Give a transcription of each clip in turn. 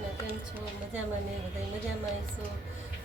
કૃષ્ણ કેમ છો? મજામાં ને બધા મજામાં આવીશું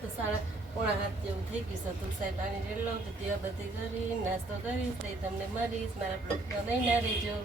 તો સાડા પોણા હાથ જેવું થઈ ગયું છે. સાહેબ પાણી રેલો તો આ બધી કરી, નાસ્તો કરીશ તે તમને મળીશ. મારા બ્લોગમાં નહીં ના રહેજો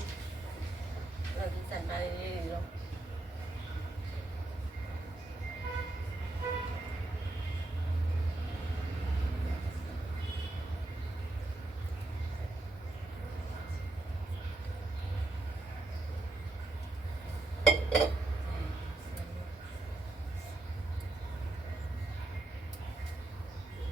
પાણી રેડી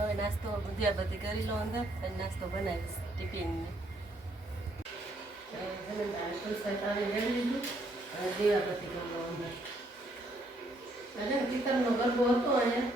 હવે નાસ્તો દીવા બધી કરી લો અંદર અને નાસ્તો બનાવીશ ટિફિન પાણી રેડી લીધું અને દીવા બધી અંદર અને પિત્તળનો ગરબો હતો અહીંયા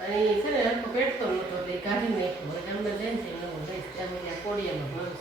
અને છે ને હરખો પેટતો નહોતો એટલે કાઢી નાખ્યો એટલે અમે જઈને છે નવો ભાઈ અમે ત્યાં કોડિયામાં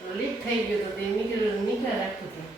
ભરું લીક થઈ ગયો તો તે નીકળ્યું નીકળ્યા રાખ્યું હતું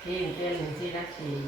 ઘી તેલની જે રાખીએ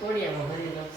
કોડિયામાં ભરી લઉં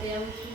છું. આવું છું.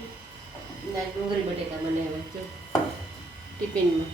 ના, ડુંગળી બટેકા બનાવ્યા છે ટિફિનમાં.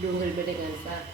ડુંગળી બટેકાનું શાક.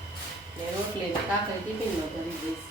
ને રોટલી ને કાકરી ટિફિનમાં ભરી દઈશ.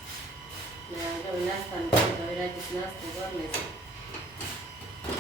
ને હવે નાસ્તાનું હવે રાજેશ નાસ્તો કરી લેશે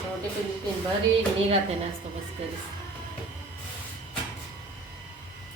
તો ટિફિન ટિફિન ભરી નિરાતે નાસ્તો બસ કરીશ.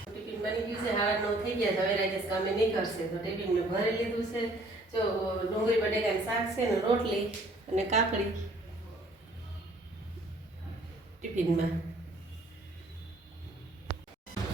ટિફિન બની ગયું છે હાડા નવ થઈ ગયા હવે રાજેશ કામે નહીં કરશે તો ટિફિન મેં ભરી લીધું છે. જો ડુંગળી બટેકાનું શાક છે ને રોટલી અને કાકડી. ટિફિનમાં.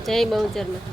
જય બહુચરમાં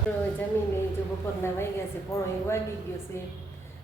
તો જમીને જો બપોરના વાગ્યા છે, પોણો એ વાગી ગયો છે.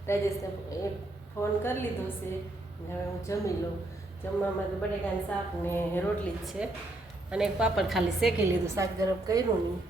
રાજેશને એ ફોન કરી લીધો છે હવે હું જમી લઉં. જમવામાં તો બટેકાનું શાક ને રોટલી જ છે. અને એક પાપડ ખાલી શેકી લીધું, શાક ગરમ કર્યું નહીં.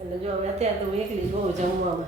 એટલે જો હવે અત્યારે તો એકલી બહુ જમવામાં.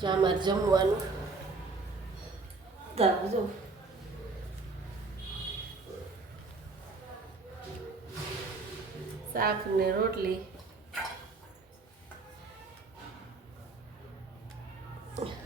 જો આમાં જમવાનું. તારું જો. શાક ને રોટલી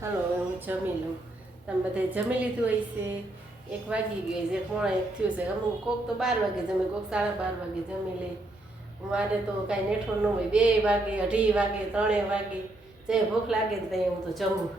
હાલો હવે હું જમી લઉં. તમે બધાએ જમી લીધું હોય છે? એક વાગી ગયો છે પોણા એક થયું છે? અમુક કોક તો બાર વાગે જમે, કોક સાડા બાર વાગે જમી લે. મારે તો કાંઈ નેઠો ન હોય. બે વાગે, અઢી વાગે, ત્રણે વાગે. જે ભૂખ લાગે ને ત્યાં હું તો જમું.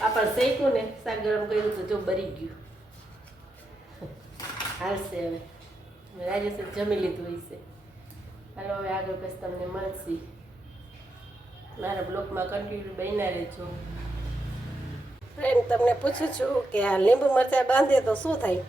પાપડ શેક્યું ને, શાક ગરમ કર્યું તો જો બરી ગયું. હાલશે હવે. રાજેશે જમી લીધું છે. હાલો, હવે આગળ પછી તમને મળશે. મારા બ્લોગમાં કન્ટિન્યુ બન્યા રહેજો. ફ્રેન્ડ તમને પૂછું છું કે આ લીંબુ મરચાં બાંધીએ તો શું થાય?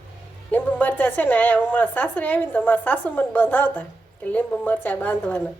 લીંબુ મરચાં છે ને અહીંયા હું મારા સાસરે આવીને તો મારા સાસુ મને બંધાવતા કે લીંબુ મરચાં બાંધવાના.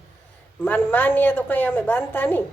માન માનીએ તો કંઈ અમે બાંધતા નહીં.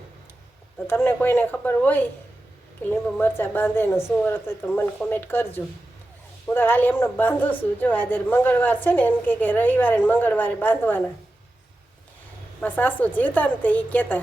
તો તમને કોઈને ખબર હોય કે લીંબુ મરચાં બાંધે એનો શું અર્થ હોય તો મને કોમેન્ટ કરજો. હું તો ખાલી એમનો બાંધું છું. જો આજે મંગળવાર છે ને એમ કે રવિવારે ને મંગળવારે બાંધવાના. મારા સાસુ જીવતા ને તે એ કહેતા,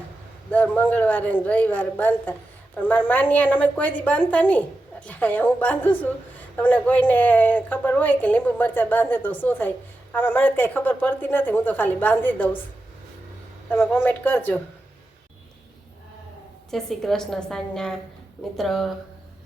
દર મંગળવારે ને રવિવારે બાંધતા. પણ મારા માનિયાને અમે કોઈ દી બાંધતા નહીં. એટલે હું બાંધું છું. તમને કોઈને ખબર હોય કે લીંબુ મરચાં બાંધે તો શું થાય? આમાં મને કંઈ ખબર પડતી નથી. હું તો ખાલી બાંધી દઉં છું. તમે કોમેન્ટ કરજો. જય શ્રી કૃષ્ણ સાંજના. મિત્ર,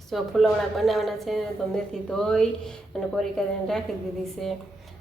જો ફૂલવણા બનાવવાના છે તો મેથી ધોઈ અને કોરી કરીને રાખી દીધી છે.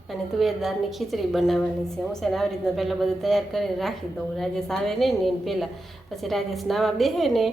અને તુવેર દાળની ખીચડી બનાવવાની છે. હું છે ને આવી રીતના પહેલાં બધું તૈયાર કરીને રાખી દઉં. રાજેશ આવે નહીં ને એને પહેલાં. પછી રાજેશ નાવા બેહે ને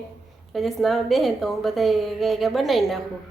રાજેશ નાવા બેહે તો હું બધા ગાય ગાય બનાવી નાખું.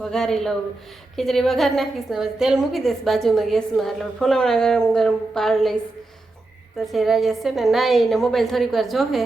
વઘારી લઉં. ખીચડી વઘાર નાખીશ ને તેલ મૂકી દઈશ બાજુમાં ગેસમાં. એટલે ફૂલવણા ગરમ ગરમ પાડ લઈશ. પછી રાજેશ છે ને નાહીને મોબાઈલ થોડીક વાર જોખે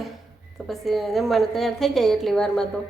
તો પછી જમવાનું તૈયાર થઈ જાય એટલી વારમાં તો.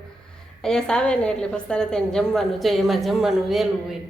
અહીંયા આવે ને એટલે પછી તરત એને જમવાનું જોઈએ. એમાં જમવાનું વહેલું હોય.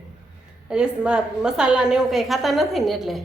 રાજેશ મસાલા ને એવું કંઈ ખાતા નથી ને એટલે.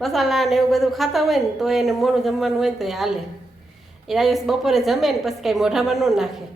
મસાલા ને એવું બધું ખાતા હોય ને તો એને મોડું જમવાનું હોય ને તો એ હાલે. એ રાજેશ બપોરે જમે ને પછી કાંઈ મોઢામાં ન નાખે.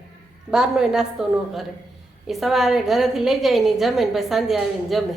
બહારનો નાસ્તો ન કરે. એ સવારે ઘરેથી લઈ જાય ને જમે ને પછી સાંજે આવીને જમે.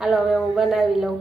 હાલો, હવે હું બનાવી લઉં.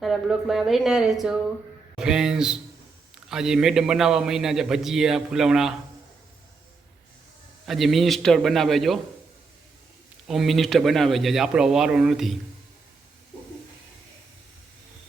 મારા બ્લોકમાં બન્યા રહેજો. ફ્રેન્ડ્સ આજે મેડમ બનાવવા મહિના જે ભજીયા, ફૂલવણા. આજે મિનિસ્ટર બનાવે જો હોમ મિનિસ્ટર બનાવે છે. આજે આપણો વારો નથી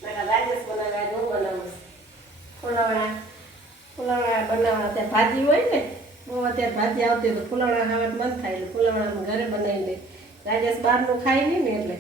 મારા રાજેશ બનાવે આજે હું બનાવું ફુલાવડા ફુલાવડા બનાવવા ત્યાં ભાજી હોય ને, બહુ અત્યારે ભાજી આવતી હોય તો ફૂલવણા ખાવાનું મન થાય એટલે ફૂલવણા ઘરે બનાવી લે. રાજેશ બહારનું ખાય નહીં ને એટલે.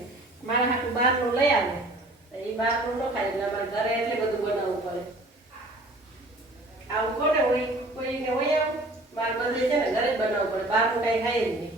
મારા હાટું બહારનું લઈ આવે. એ બહારનું ન ખાય એટલે અમારે ઘરે એટલે બધું બનાવવું પડે. આવું કોને હોય? કોઈને હોય આવું? મારે બધે છે ને ઘરે બનાવવું પડે. બહારનું કાંઈ ખાય જ નહીં.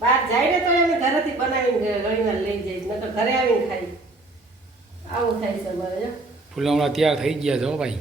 બહાર જાય ને તો એને ઘરેથી બનાવીને ગળીને લઈ જાય. તો ઘરે આવીને ખાય. આવું થાય છે અમારે જો ફૂલવણા તૈયાર થઈ ગયા છો ભાઈ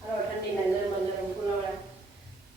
હાલો ઠંડીના ગરમા ગરમ ફુલાવડા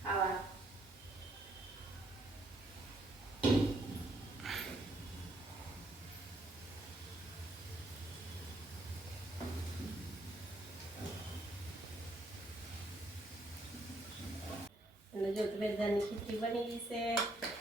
ખાવા અને જો તુવેરદારની ખીચડી બની ગઈ છે,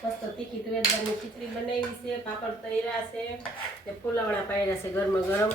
મસ્ત તીખી તુવેરદારની ખીચડી બનાવી છે, પાપડ તળ્યા છે, ને ફૂલવણા પાડ્યા છે ગરમા ગરમ.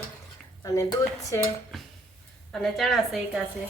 અને દૂધ છે, અને ચણા શેકા છે.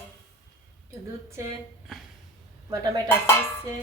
દૂધ છે ટમેટા સોસ છે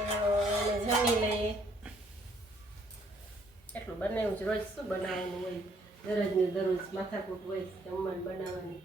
અને જમી લઈએ. એટલું બનાવ્યું છે, રોજ શું બનાવવાનું હોય? દરરોજ ને દરરોજ માથાકૂટ હોય જમવાનું, બનાવવાની.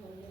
Gracias.